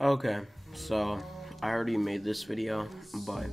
Okay, so I already made this video, but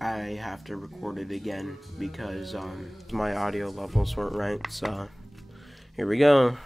I have to record it again because um, my audio levels weren't right. So here we go.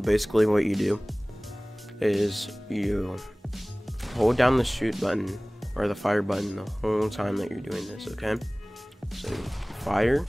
Basically, what you do is you hold down the shoot button or the fire button the whole time that you're doing this, okay? So you fire,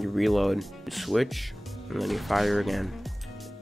you reload, you switch, and then you fire again.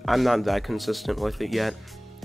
I'm not that consistent with it yet.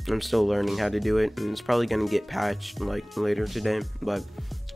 I'm still learning how to do it, and it's probably gonna get patched like later today, but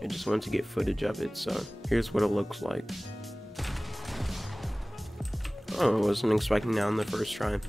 I just wanted to get footage of it, so here's what it looks like. Oh, I wasn't expecting that on the first try.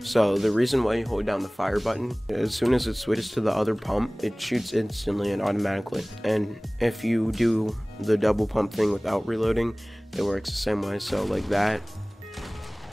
So the reason why you hold down the fire button, as soon as it switches to the other pump, it shoots instantly and automatically. And if you do the double pump thing without reloading, it works the same way. So like that,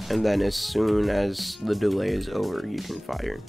and then as soon as the delay is over, you can fire.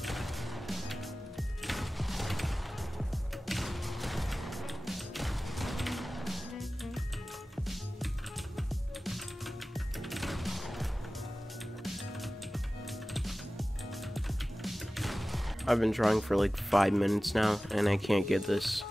I've been trying for like five minutes now, and I can't get this.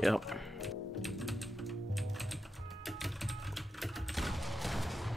Yep.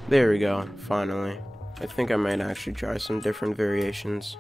There we go, finally. I think I might actually try some different variations.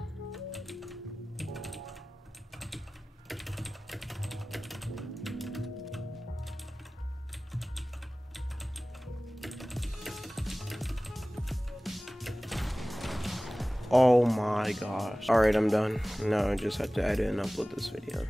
Oh my gosh. Alright, I'm done. Now I just have to edit and upload this video.